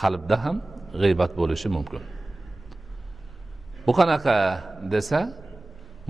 qalbda ham g'iybat bo'lishi mumkin. Bu qanaqa desa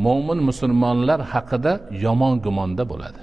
mo'min musulmonlar haqida yomon gumonda bo'ladi.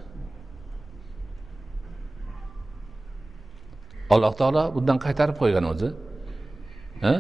Alloh taolo bundan qaytarib qo'ygan o'zi. Ha?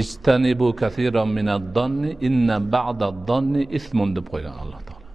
ijtanibu kathiran minad-donni inna ba'dad-donni ismun deb qo'ygan alloh taolo.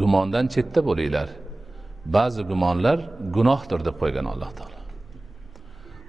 Gumondan chetda bo'linglar. Ba'zi gumonlar gunohdir deb qo'ygan alloh taolo.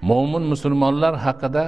Mo'min musulmonlar haqida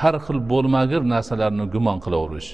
har xil bo'lmag'ir narsalarni gumon qilaverish.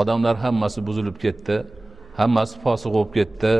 Odamlar hammasi buzilib ketdi hammasi fosiq bo'lib ketdi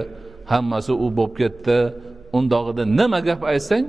hammasi u bo'lib ketdi. Undog'ida nima gap aytsang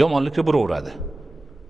yomonlikka buraveradi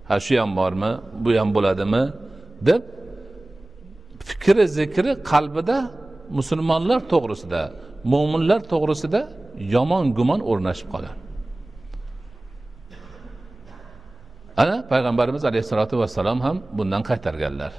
ha shu ham bormi bu ham bo'ladimi? deb fikri zikri qalbida musulmonlar to'g'risida mo'minlar to'g'risida yomon gumon o'rnashib qoladi ana payg'ambarimiz alayhissalotu vassalom ham bundan qaytarganlar.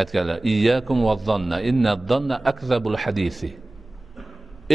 Aytganlar iyyakum vazzonna inna zonna akzabul hadisi.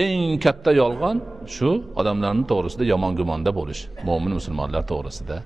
Eng katta yolg'on shu odamlarni to'g'risida yomon gumonda bo'lish mo'min musulmonlar to'g'risida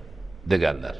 deganlar.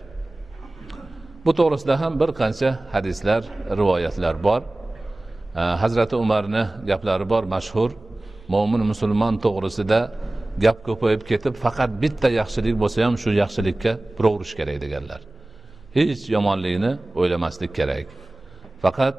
Bu to'g'risida ham bir qancha hadislar rivoyatlar bor. Hazrati umarni gaplari bor mashhur mo'min musulmon to'g'risida gap ko'payib ketib faqat bitta yaxshilik bo'lsa ham shu yaxshilikka uraverish kerak deganlar. Hech yomonlikni o'ylamaslik kerak. Faqat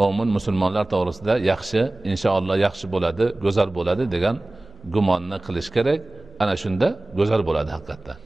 mo'min musulmonlar to'g'risida yaxshi inshaalloh yaxshi bo'ladi go'zal bo'ladi degan gumonni qilish kerak. Ana shunda go'zal bo'ladi haqiqatdan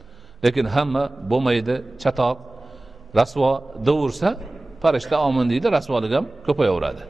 lekin hamma bo'lmaydi chatoq rasvo deyaversa farishta omin deydi rasvolik ham ko'payaveradi.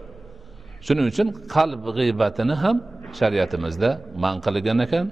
Shuning uchun qalb g'iybatini ham shariatimizda man qilgan ekan.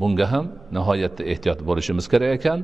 Bunga ham nihoyatda ehtiyot bo'lishimiz kerak ekan.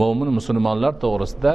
Mo'min musulmonlar to'g'risida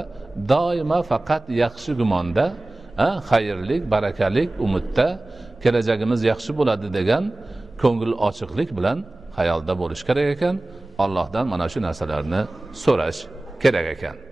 doimo faqat yaxshi gumonda xayrlik barakalik umidda kelajagimiz yaxshi bo'ladi degan ko'ngil ochiqlik bilan xayolda bo'lish kerak ekan. Allohdan mana shu narsalarni so'rash kerak ekan.